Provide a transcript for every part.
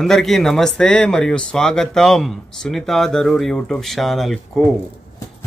అందరికీ నమస్తే మరియు స్వాగతం సునీత దరూర్ యూట్యూబ్ ఛానల్కు.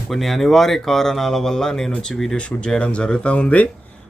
కొన్ని అనివార్య కారణాల వల్ల నేను వచ్చి వీడియో షూట్ చేయడం జరుగుతూ ఉంది.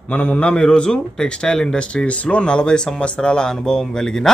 మనం ఉన్నాం ఈరోజు టెక్స్టైల్ ఇండస్ట్రీస్లో నలభై సంవత్సరాల అనుభవం కలిగిన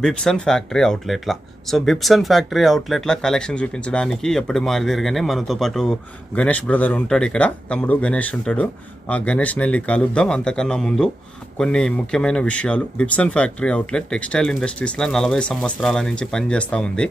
బిప్సన్ ఫ్యాక్టరీ అవుట్లెట్ల సో బిప్సన్ ఫ్యాక్టరీ అవుట్లెట్ల కలెక్షన్ చూపించడానికి ఎప్పటి మారిదిరిగానే మనతో పాటు గణేష్ బ్రదర్ ఉంటాడు ఇక్కడ. తమ్ముడు గణేష్ ఉంటాడు. ఆ గణేష్ నెల్లి కలుద్దాం. అంతకన్నా ముందు కొన్ని ముఖ్యమైన విషయాలు. బిప్సన్ ఫ్యాక్టరీ అవుట్లెట్ టెక్స్టైల్ ఇండస్ట్రీస్లో నలభై సంవత్సరాల నుంచి పనిచేస్తూ ఉంది.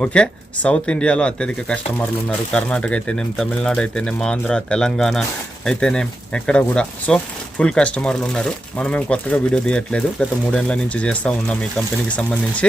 ఓకే? సౌత్ ఇండియాలో అత్యధిక కస్టమర్లు ఉన్నారు. కర్ణాటక అయితేనేం తమిళనాడు అయితేనేం ఆంధ్ర తెలంగాణ అయితేనేం ఎక్కడ కూడా. సో ఫుల్ కస్టమర్లు ఉన్నారు. మనమేం కొత్తగా వీడియో తీయట్లేదు. గత మూడేళ్ళ నుంచి చేస్తూ ఉన్నాం ఈ కంపెనీకి సంబంధించి.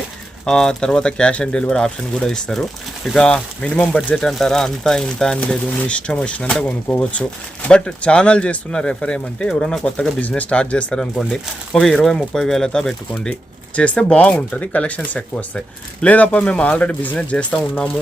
తర్వాత క్యాష్ ఆన్ డెలివరీ ఆప్షన్ కూడా ఇస్తారు. ఇక మినిమం బడ్జెట్ అంటారా? అంతా ఇంత అని లేదు. మీ ఇష్టం వచ్చినంత కొనుక్కోవచ్చు. బట్ ఛానల్ చేస్తున్న రెఫర్ ఏమంటే ఎవరైనా కొత్తగా బిజినెస్ స్టార్ట్ చేస్తారనుకోండి ఒక ఇరవై ముప్పై వేలతో పెట్టుకోండి. చేస్తే బాగుంటుంది. కలెక్షన్స్ ఎక్కువ వస్తాయి. లేదప్ప మేము ఆల్రెడీ బిజినెస్ చేస్తూ ఉన్నాము.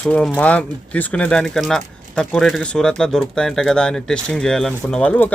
సో మా తీసుకునే దానికన్నా తక్కువ రేటుకి సూరత్లో దొరుకుతాయంట కదా అని టెస్టింగ్ చేయాలనుకున్న వాళ్ళు ఒక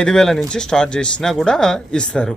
ఐదు వేల నుంచి స్టార్ట్ చేసినా కూడా ఇస్తారు.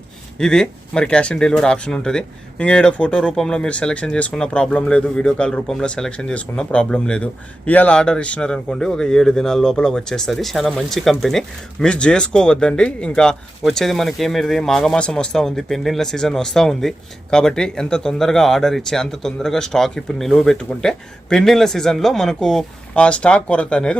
ఇది మరి క్యాష్ ఆన్ డెలివరీ ఆప్షన్ ఉంటుంది. ఇంకా ఇక్కడ ఫోటో రూపంలో మీరు సెలెక్షన్ చేసుకున్న ప్రాబ్లం లేదు వీడియో కాల్ రూపంలో సెలెక్షన్ చేసుకున్న ప్రాబ్లం లేదు. ఇవాళ ఆర్డర్ ఇచ్చినారనుకోండి ఒక ఏడు దినాల లోపల వచ్చేస్తుంది. చాలా మంచి కంపెనీ మిస్ చేసుకోవద్దండి. ఇంకా వచ్చేది మనకి ఏమిది మాఘమాసం వస్తూ ఉంది పెండిన్ల సీజన్ వస్తూ ఉంది. కాబట్టి ఎంత తొందరగా ఆర్డర్ ఇచ్చి అంత తొందరగా స్టాక్ ఇప్పుడు నిలువ పెట్టుకుంటే పెండిన్ల సీజన్లో మనకు ఆ స్టాక్ కొరత అనేది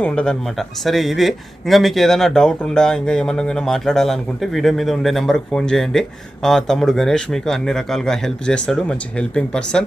ఉండదన్నమాట. సరే ఇది. ఇంకా మీకు ఏదైనా డౌట్ ఉందా ఇంకా ఏమన్నా మాట్లాడాలనుకుంటే వీడియో మీద ఉండే నెంబర్కి ఫోన్ చేయండి. ఆ, తమ్ముడు గణేష్ మీకు అన్ని రకాలుగా హెల్ప్ చేస్తాడు మంచి హెల్పింగ్ పర్సన్.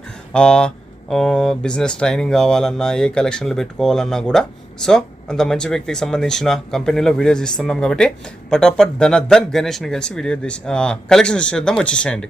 బిజినెస్ ట్రైనింగ్ కావాలన్నా ఏ కలెక్షన్లు పెట్టుకోవాలన్నా కూడా. సో అంత మంచి వ్యక్తికి సంబంధించిన కంపెనీలో వీడియోస్ ఇస్తున్నాం కాబట్టి పటాపట్ ధన ధన్ గణేష్ని కలిసి వీడియో తీసి కలెక్షన్ చేద్దాం వచ్చేసేయండి.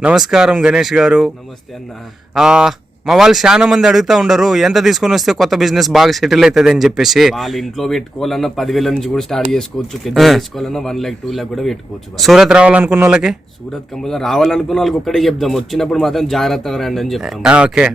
నమస్కారం గణేష్ గారు. నమస్తే అన్న. ఆ, మా వాళ్ళు చాలా మంది అడుగుతా ఉండరు ఎంత తీసుకొని వస్తే కొత్త బిజినెస్ బాగా సెటిల్ అవుతుంది? అని చెప్పేసి. వాళ్ళు ఇంట్లో పెట్టుకోవాలన్నా పదివేల నుంచి కూడా స్టార్ట్ చేసుకోవచ్చు పెద్ద చేసుకోవాలన్నా వన్ లాక్ టూ లాక్ కూడా పెట్టుకోవచ్చు. సూరత్ రావాలనుకున్న వాళ్ళకి? సూరత్ కంపల్సరీ రావాలనుకున్న వాళ్ళకి ఒక్కటే చెప్దాం. వచ్చినప్పుడు మాత్రం జాగ్రత్తగా రండి అని చెప్తాం. ఓకే.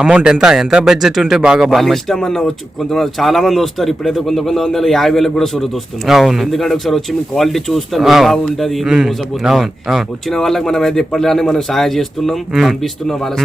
అమౌంట్ ఎంత? ఎంత బడ్జెట్ ఉంటే బాగా బాగా ఇష్టం అన్న వచ్చు. కొంతమంది చాలా మంది వస్తారు. ఇప్పుడైతే కొంత కొంత వందల యాభై వేలకు కూడా సూరత్ వస్తున్నారు. ఎందుకంటే ఒకసారి వచ్చి మీ క్వాలిటీ చూస్తాం ఎలా ఉంటది ఏంది మోసపోతుంది అవును అవును. వచ్చిన వాళ్ళకి మనం అయితే ఎప్పటిలానే మనం సహాయం చేస్తున్నాం పంపిస్తున్నాం. వాళ్ళ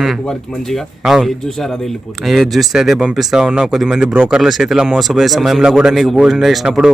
మంచిగా ఏది చూసారు అదే వెళ్ళిపోతుంది. ఏది చూస్తే అదే పంపిస్తా ఉన్నావు. కొద్దిమంది బ్రోకర్ల చేతిలో మోసపోయే సమయంలో కూడా నీకు భోజనం చేసినప్పుడు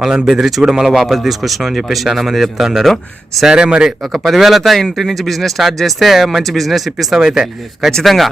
వాళ్ళని బెదిరించి కూడా మళ్ళీ వాపస్ తీసుకొచ్చినావు అని చెప్పేసి చాలా మంది చెప్తా ఉన్నారు సరే మరి ఒక పదివేలతో ఇంటి నుంచి బిజినెస్ స్టార్ట్ చేస్తే మంచి బిజినెస్ ఇప్పిస్తావు అయితే. ఖచ్చితంగా.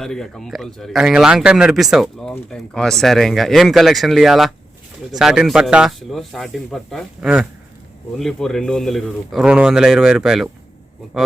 ఇంకా లాంగ్ టైం నడిపిస్తావు. సరే ఇంకా. ఏం కలెక్షన్లు ఇవ్వాలా సాటిన్ పట్ట? సాటిన్ పట్ట. ఓన్లీ ఫోర్ రెండు వందల ఇరవై రూపాయలు. రెండు వందల ఇరవై రూపాయలు.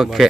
ఓకే.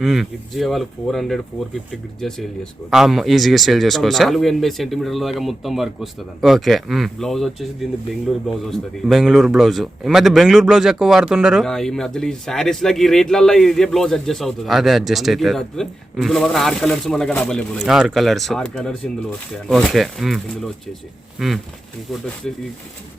ఉమ్. గిజ్జి వాళ్ళు ఫోర్ హండ్రెడ్ ఫోర్ ఫిఫ్టీ గిజ్జా సేల్ చేసుకోవచ్చు. ఈజీగా సేల్ చేసుకోవచ్చా? నాలుగు ఎనభై సెంటీమీటర్ల దాకా మొత్తం వర్క్ వస్తుంది ఓకే. బ్లౌజ్ వచ్చేసి దీని బెంగళూరు బ్లౌజ్ వస్తుంది. బెంగళూరు బ్లౌజ్ ఈ మధ్య బెంగళూరు బ్లౌజ్ ఎక్కువ వాడుతుండరు? ఈ మధ్యలో ఈ శారీస్ లకి ఈ రేట్లలో ఇదే బ్లౌజ్ అడ్జస్ట్ అవుతుంది. అదే అడ్జస్ట్ అవుతుంది. ఇందులో మాత్రం ఆరు కలర్స్ మన కాడ అవైలబుల్ ఆరు కలర్స్ ఆరు కలర్స్ ఇందులో వస్తాయి. ఓకే ఉమ్, ఇందులో వచ్చేసి. ఉమ్, ఇంకోటి వచ్చేసి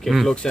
కెట్లోక్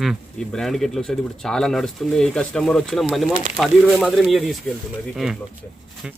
ఉమ్. ఈ బ్రాండ్ కెట్లోక్ శారీ ఇప్పుడు చాలా నడుస్తుంది. ఏ కస్టమర్ వచ్చినా మినిమం పది ఇరవై మాత్రం ఇయే తీసుకెళ్తున్నారు ఈ కెట్లోక్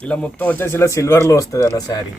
ఇలా మొత్తం వచ్చేసి ఇలా సిల్వర్లో వస్తుంది అన్న శారీ.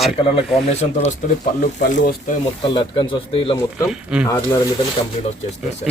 ఆరు కలర్ల కాంబినేషన్తో వస్తుంది పళ్ళు పళ్ళు వస్తాయి మొత్తం లట్కన్స్ వస్తాయి ఇలా మొత్తం ఆరున్నర మీటర్ కంప్లీట్ వచ్చేస్తుంది సార్.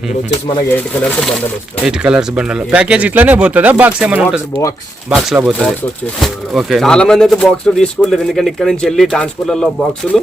ఇప్పుడు వచ్చేసి మనకి ఎయిట్ కలర్స్ బండల్ వస్తాయి ఎయిట్ కలర్స్ బండల్ ప్యాకేజ్ ఇట్లానే పోతుందా? బాక్స్ ఏమైనా ఉంటుంది? బాక్స్ బాక్స్లో పోతుంది వచ్చేసి. చాలా మంది అయితే బాక్స్లో తీసుకోలేదు ఎందుకంటే ఇక్కడ నుంచి వెళ్ళి ట్రాన్స్పోర్ట్లలో బాక్సులు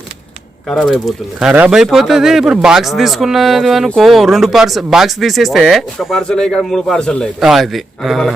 ఖరాబ్ అయిపోతున్నాయి ఖరాబ్ అయిపోతుంది ఇప్పుడు బాక్స్ తీసుకున్నది అనుకో రెండు పార్సల్ బాక్స్ తీసేస్తే ఒక్క పార్సల్ అయ్యి మూడు పార్సల్ అయితే అది.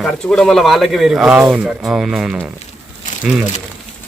ఖర్చు కూడా మళ్ళీ వాళ్ళకి అవును అవునవునవును.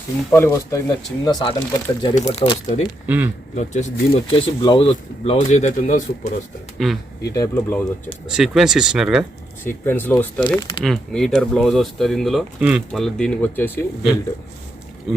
సింపుల్గా వస్తుంది. చిన్న సాటన్ పట్ట జరి పట్ట వస్తుంది. వచ్చేసి దీని వచ్చేసి బ్లౌజ్ బ్లౌజ్ ఏదైతే ఉందో సూపర్ వస్తుంది. ఈ టైప్లో బ్లౌజ్ వచ్చేస్తుంది. సీక్వెన్స్ ఇచ్చినారు కదా సీక్వెన్స్లో వస్తుంది. మీటర్ బ్లౌజ్ వస్తుంది ఇందులో. మళ్ళీ దీనికి వచ్చేసి బెల్ట్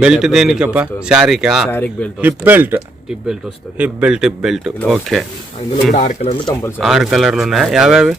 బెల్ట్ దేనికప్ప? శారీకా? Belt hip belt tip belt వస్తుంది. Hip belt hip belt okay ఇందులో కూడా ఆరు కలర్లు కంపల్సరీ ఆరు కలర్లు ఉన్నాయా? యాభై అవి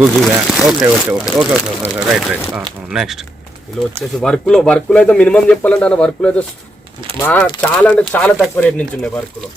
గుగ్గివా okay okay okay okay okay right right next ఇలా వచ్చేసి వర్క్లో వర్క్లో అయితే మినిమం చెప్పాలంటే అన్న వర్క్లో అయితే మా చాలా అంటే చాలా తక్కువ రేట్ నుంచి ఉన్నాయి వర్క్లో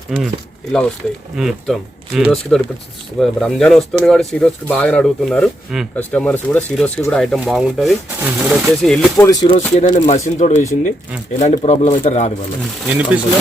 ఇలా వస్తాయి మొత్తం. సీరోస్కి ఇప్పుడు రంజాన్ వస్తుంది కాబట్టి సీరోస్కి బాగా అడుగుతున్నారు. కస్టమర్స్ కూడా సీరోస్కి కూడా ఐటమ్ బాగుంటది. ఇప్పుడు వచ్చేసి వెళ్ళిపోదు సీరోస్కి ఏంటంటే మషిన్ తోటి వేసింది. ఎలాంటి ప్రాబ్లం అయితే రాదు వాళ్ళు ఎన్ని పీసులు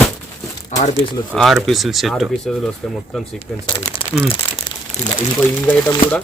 ఆరు పీసులు ఆరు పీసులు ఆరు పీసులు వస్తాయి మొత్తం సీక్వెన్స్ అవి. ఇలా ఇంకో ఇంగ్ ఐటమ్ కూడా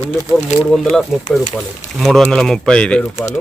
ఓన్లీ ఫర్ మూడు వందల ముప్పై రూపాయలు. మూడు వందల ముప్పై రూపాయలు.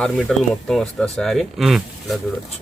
ఆరు మీటర్లు మొత్తం వస్తుంది శారీ. ఇలా చూడొచ్చు.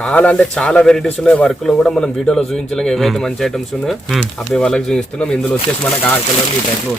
చాలా అంటే చాలా వెరైటీస్ ఉన్నాయి. వర్క్లో కూడా మనం వీడియోలో చూపించలేం. ఏవైతే మంచి ఐటమ్స్ ఉన్నాయో అవి వాళ్ళకి చూపిస్తున్నాం. ఇందులో వచ్చేసి మనకి ఆరు కలర్ ఈ టైప్లో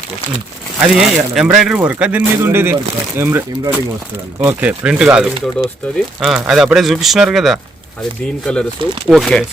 అది ఎంబ్రాయిడరీ వర్క్ దీని మీద ఉండేది? ఎంబ్రా- ఎంబ్రాయిడింగ్ వస్తుంది ఓకే ప్రింట్ కాదు. తోటి వస్తుంది. ఆ, అది అప్పుడే చూపిస్తున్నారు కదా? అది దీని కలర్స్ ఓకే.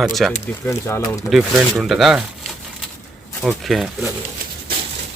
అచ్చా. డిఫరెంట్ చాలా ఉంటుంది. డిఫరెంట్ ఉంటుందా? ఓకే.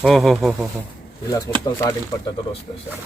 ఓహోహోహో ఇలా మొత్తం సాటింగ్ పట్టతో వస్తుంది సార్.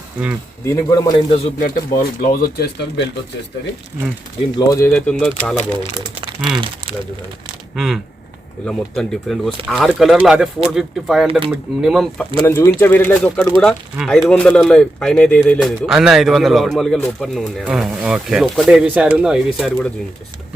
దీనికి కూడా మనం ఇంత చూపినట్టే బ్లౌజ్ వచ్చేస్తుంది బెల్ట్ వచ్చేస్తుంది. దీని బ్లౌజ్ ఏదైతే ఉందో చాలా బాగుంటుంది. ఇలా చూడండి. ఇలా మొత్తం డిఫరెంట్ వస్తుంది. ఆరు కలర్లో అదే four fifty five hundred minimum మనం చూపించే వేరియలేదు ఒక్కటి కూడా ఐదు వందలలో పైన అయితే ఏదే లేదు. ఐదు వందలు. నార్మల్గా లోపల ఉన్నాయి. ఒక్కటే హెవీ శారీ ఉందో హెవీ శారీ కూడా చూపించేస్తాం.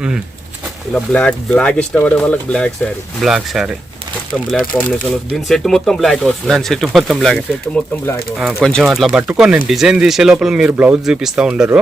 ఇలా బ్లాక్ బ్లాక్ ఇష్టపడే వాళ్ళకి బ్లాక్ శారీ బ్లాక్ సారీ మొత్తం బ్లాక్ కాంబినేషన్ దీని సెట్ మొత్తం బ్లాక్ వస్తుంది. దాని సెట్ మొత్తం బ్లాక్ సెట్ మొత్తం బ్లాక్ కొంచెం అట్లా పట్టుకో నేను డిజైన్ తీసే లోపల మీరు బ్లౌజ్ చూపిస్తా ఉండరు.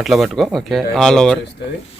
అట్లా పట్టుకో. ఓకే. ఆల్ ఓవర్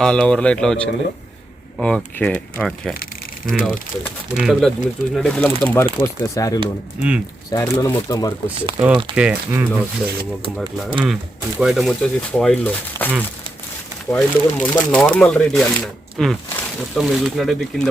ఆల్ ఓవర్లో ఇట్లా వచ్చింది. ఓకే. ఓకే. ఇలా మొత్తం ఇలా మీరు చూసినట్టు ఇలా మొత్తం వర్క్ వస్తుంది శారీలోనే శారీలోనే మొత్తం వర్క్ వస్తుంది. ఓకే. వస్తుంది మొత్తం వర్క్ లాగా. ఇంకో ఐటమ్ వచ్చేసి ఫాయిల్లో. ఫాయిల్లో కూడా మొత్తం నార్మల్ రేట్ అన్న. మొత్తం మీరు చూసినట్టయితే కింద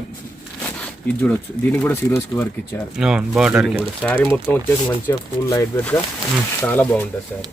ఇది చూడొచ్చు. దీనికి కూడా సీరోస్కి వర్క్ ఇచ్చారు. బార్డర్ కూడా. శారీ మొత్తం వచ్చేసి మంచిగా ఫుల్ లైట్ వెయిట్గా చాలా బాగుంటుంది శారీ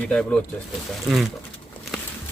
ఈ టైప్లో వచ్చేస్తాయి శారీ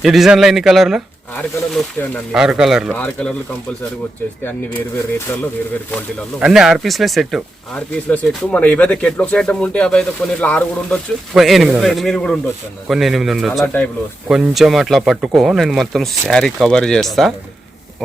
ఈ డిజైన్లో ఎన్ని కలర్లు ఆరు కలర్లు అన్ని. ఆరు కలర్లు ఆరు కలర్లు కంపల్సరీగా వచ్చేస్తే అన్ని వేరు వేరు రేట్లలో వేరు వేరు క్వాలిటీలలో అన్ని ఆర్ పీస్లే సెట్ ఆరు పీస్ల సెట్ మన ఏవైతే కెట్లాక్స్ ఐటమ్ ఉంటే అవి అయితే కొన్ని ఆరు కూడా ఉండొచ్చు ఎనిమిది ఎనిమిది కూడా ఉండొచ్చు అన్న. కొన్ని ఎనిమిది ఉండొచ్చు. అలా టైప్లో వస్తాయి. కొంచెం అట్లా పట్టుకో నేను మొత్తం శారీ కవర్ చేస్తా.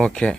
ఓకే.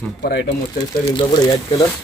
సూపర్ ఐటమ్ వచ్చేస్తుంది ఇందులో కూడా ఎయిట్ కలర్స్.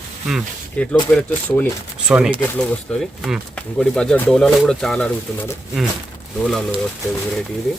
కెట్లో పేరు వచ్చేసి సోనీ. సోనీ. కెట్లో వస్తుంది. ఇంకోటి బజార్ డోలాలో కూడా చాలా అడుగుతున్నారు. డోలాలో వస్తుంది వెరైటీ ఇది.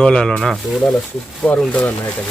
డోలాలోనా? డోలాలో సూపర్ ఉంటుంది అన్న ఐటమ్.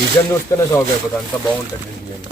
డిజైన్ చూస్తేనే షాక్ అయిపోతుంది అంత బాగుంటుంది డిజైన్.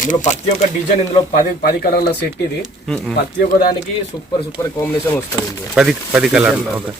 ఇందులో ప్రతి ఒక్క డిజైన్ ఇందులో పది పది కలర్ల సెట్ ఇది. ప్రతి ఒక్క దానికి సూపర్ సూపర్ కాంబినేషన్ వస్తుంది పది పది కలర్లు. ఓకే.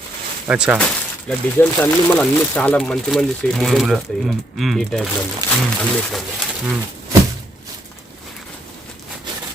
అచ్చా. ఇలా డిజైన్స్ అన్ని మన అన్ని చాలా మంచి మంచి డిజైన్స్ వస్తాయి ఇలా. ఈ టైప్లో అన్నిట్లలో మ్మ్.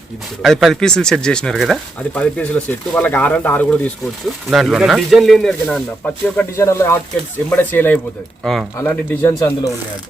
ఇది చూడు. అది పది పీసులు సెట్ చేసినారు కదా? అది పది పీసుల సెట్ వాళ్ళకి ఆరు అంటే ఆరు కూడా తీసుకోవచ్చు. దాంట్లోనా? డిజైన్ లేని దగ్గర అన్న ప్రతి ఒక్క డిజైన్ అలా హాట్ కెట్స్ ఎంబడే సేల్ అయిపోతుంది ఆ. అలాంటి డిజైన్స్ అందులో ఉన్నాయంట.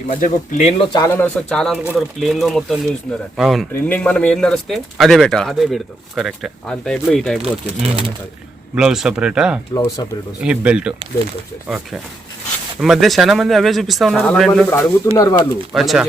ఈ మధ్య ఇప్పుడు ప్లేన్లో చాలా నడుస్తారు చాలా అనుకుంటారు ప్లేన్లో మొత్తం చూస్తున్నారు? అవును. ట్రెండింగ్ మనం ఏం నడిస్తే అదే బెటా అదే పెడతాం. కరెక్ట్ ఆ టైప్లో ఈ టైప్లో వచ్చేస్తుంది బ్లౌజ్ సపరేటా బ్లౌజ్ సపరేట్ వస్తుంది హిప్ బెల్ట్ బెల్ట్ వచ్చేసి. ఓకే ఈ మధ్య చాలా మంది అవే చూపిస్తా ఉన్నారు అడుగుతున్నారు వాళ్ళు. అచ్చా.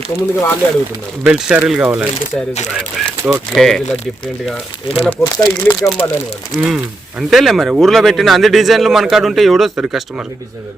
వాళ్ళే అడుగుతున్నారు. బెల్ట్ శారీలు శారీస్ కావాలి. ఓకే ఇలా డిఫరెంట్గా ఏదైనా కొత్త యూనిక్ కమ్మాలని వాళ్ళు. మ్మ్. అంతేలే మరి. ఊర్లో పెట్టిన అన్ని డిజైన్లు మన కాడ ఉంటే ఎవడొస్తారు కస్టమర్?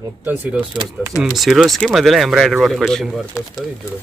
మొత్తం సిరోస్ సిరోస్కి మధ్యలో ఎంబ్రాయిడరీ వర్క్ వచ్చింది. వర్క్ వస్తుంది చూడు.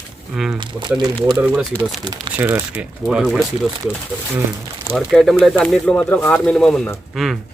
మొత్తం దీని బోర్డర్ కూడా సిరోస్కి సిరోస్కి బోర్డర్ కూడా సిరోస్కి వస్తుంది మ్మ్. వర్క్ ఐటమ్లో అయితే అన్నిట్లో మాత్రం ఆరు మినిమం ఉన్నా.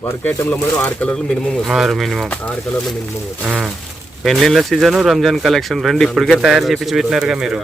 వర్క్ ఐటమ్లో మాత్రం ఆరు కలర్లు మినిమం ఆరు మినిమం ఆరు కలర్లు మినిమం పెళ్ళిళ్ళ సీజన్ రంజాన్ కలెక్షన్ రెండు ఇప్పటికే తయారు చేపించి పెట్టినారుగా మీరు.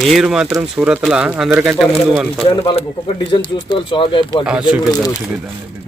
మీరు మాత్రం సూరత్లో అందరికంటే ముందు అనుకో. డిజైన్ వాళ్ళకి ఒక్కొక్క డిజైన్ చూస్తే వాళ్ళు షాక్ అయిపోవాలి.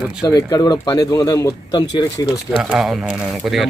మొత్తం ఎక్కడ కూడా పని మొత్తం చీరకు సీరోస్కి అవునవునవును కొద్దిగా.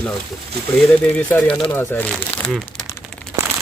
ఇలా ఇప్పుడు ఏదైతే సారీ ఆ సారీ ఇది.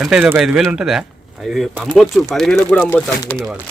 అంటే ఇది ఒక ఐదు వేలు ఉంటుందా? అది అమ్మొచ్చు పదివేలకు కూడా అమ్మొచ్చు అమ్ముకునే వాళ్ళు.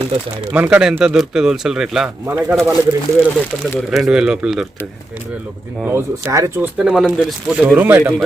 ఉంటుంది సారీ మన కాడ ఎంత దొరుకుతుంది హోల్సేల్ రేట్లా? మన కాడ వాళ్ళకి రెండు వేల ఒకటే దొరికింది రెండు వేల లోపల దొరుకుతుంది. రెండు వేల బ్లౌజ్ శారీ చూస్తేనే మనం తెలిసిపోతుంది? షోరూమ్ ఐటమ్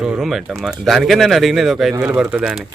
షోరూమ్ ఐటమ్ దానికే నేను అడిగినది ఒక ఐదు వేలు పడుతుంది అని.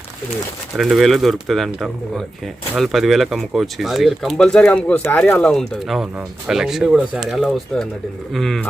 రెండు వేలు దొరుకుతుంది అంటాం. ఓకే. వాళ్ళు పదివేలకు అమ్ముకోవచ్చు కంపల్సరీ అమ్ముకో శారీ అలా ఉంటది. అవునవును ఉండి కూడా శారీ అలా వస్తుంది అన్నట్టు.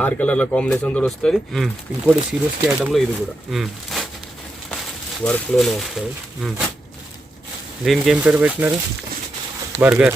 ఆరు కలర్ల కాంబినేషన్ తోటి వస్తుంది. ఇంకోటి సిరోస్కి ఐటమ్లో ఇది కూడా. వర్క్లోనే వస్తుంది. దీనికి ఏం పేరు పెట్టినారు? బర్గర్.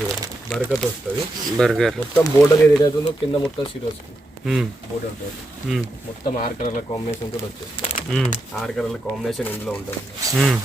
బరకత్ వస్తుంది. బర్గర్. మొత్తం బోర్డర్ ఏది ఉందో కింద మొత్తం సిరోస్. బోర్డర్. మొత్తం ఆరు కలర్ల కాంబినేషన్ తోటి వచ్చేస్తుంది. ఆరు కలర్ల కాంబినేషన్ ఇందులో ఉంటుంది.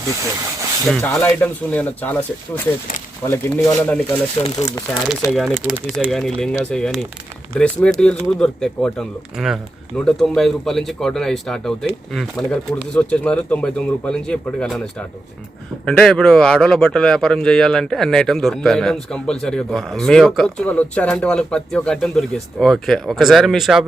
డిఫరెంట్ ఇంకా చాలా ఐటమ్స్ ఉన్నాయి అన్న చాలా సెట్ సెట్ వాళ్ళకి ఎన్ని కావాలంటే అన్ని కలెక్షన్స్ శారీసే కానీ కుర్తీసే కానీ లెంగాసే కానీ డ్రెస్ మెటీరియల్స్ కూడా దొరుకుతాయి కాటన్లో. ఆ. నూట తొంభై ఐదు రూపాయల నుంచి కాటన్ అవి స్టార్ట్ అవుతాయి. మన దగ్గర కుర్తీస్ వచ్చేసి మరి తొంభై తొమ్మిది రూపాయల నుంచి ఎప్పటికీ అలానే స్టార్ట్ అవుతాయి. అంటే ఇప్పుడు ఆడోళ్ళ బట్టల వ్యాపారం చేయాలంటే అన్ని ఐటమ్ దొరుకుతాయి ఐటమ్స్ కంపల్సరీగా మీ యొక్క- వాళ్ళు వచ్చారంటే వాళ్ళకి ప్రతి ఒక్క ఐటమ్ దొరికేస్తాయి. ఓకే. ఒకసారి మీ షాప్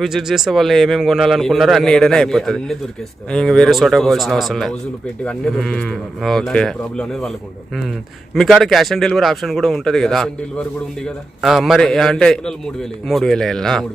విజిట్ చేస్తే వాళ్ళు ఏమేమి కొనాలనుకున్నారో అన్ని ఈడనే అయిపోతుంది. అన్ని దొరికేస్తాయి. ఇంక వేరే చోట పోవాల్సిన అవసరం లేదు. రోజులు పెట్టి అన్ని దొరికేస్తాయి. ఓకే. ప్రాబ్లం అనేది వాళ్ళకు ఉండదు. మ్మ్. మీ కాడ క్యాష్ ఆన్ డెలివరీ ఆప్షన్ కూడా ఉంటుంది కదా? డెలివరీ కూడా ఉంది కదా. మరి అంటే మూడు వేలు మూడు వేలు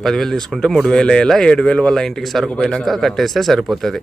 పదివేలు తీసుకుంటే మూడు వేలు ఏడు వేలు వాళ్ళ ఇంటికి సరుకు పోయినాక కట్టేస్తే సరిపోతుంది.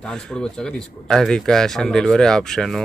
అది cash on delivery option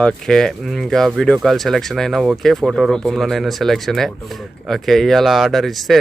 okay ఇంకా వీడియో కాల్ సెలెక్షన్ అయినా ఓకే ఫోటో రూపంలోనైనా సెలెక్షనే ఓకే ఇవాళ ఆర్డర్ ఇస్తే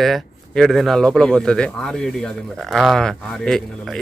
ఏడు దినాల లోపల పోతుంది.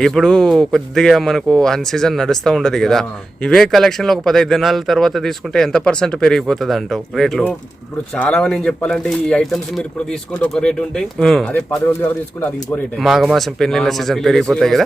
ఇప్పుడు కొద్దిగా మనకు అన్ సీజన్ నడుస్తూ ఉండదు కదా. ఇవే కలెక్షన్లో ఒక పదహైదు దినాల తర్వాత తీసుకుంటే ఎంత పర్సెంట్ పెరిగిపోతుంది అంటావు రేట్లు? ఇప్పుడు- చాలా మంది నేను చెప్పాలంటే ఈ ఐటమ్స్ మీరు ఇప్పుడు తీసుకుంటే ఒక రేట్ ఉంటాయి ఉమ్. అదే పది రోజుల తర్వాత తీసుకుంటే అది ఇంకో రేట్. మాఘమాసం పెళ్ళిళ్ళ సీజన్ పెరిగిపోతాయి కదా.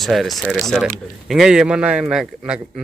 సరే సరే సరే. ఇంకా ఏమన్నా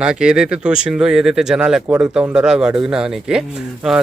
నాకు ఏదైతే తోచిందో ఏదైతే జనాలు ఎక్కువ అడుగుతూ ఉండారో అవి అడిగినా నీకు?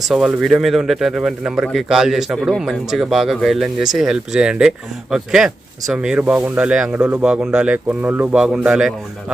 సో వాళ్ళు వీడియో మీద ఉండేటటువంటి నెంబర్కి కాల్ చేసినప్పుడు మంచిగా బాగా గైడ్లైన్ చేసి హెల్ప్ చేయండి. ఓకే? సో మీరు బాగుండాలి అంగడోళ్ళు బాగుండాలి కొన్నోళ్ళు బాగుండాలి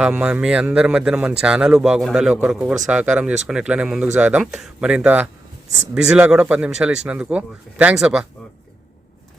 మ- అందరి మధ్యన మన ఛానల్ బాగుండాలి ఒకరికొకరు సహకారం చేసుకుని ఇట్లానే ముందుకు సాగదాం. మరి ఇంత బిజీలా కూడా పది నిమిషాలు ఇచ్చినందుకు థ్యాంక్స్ అప్ప.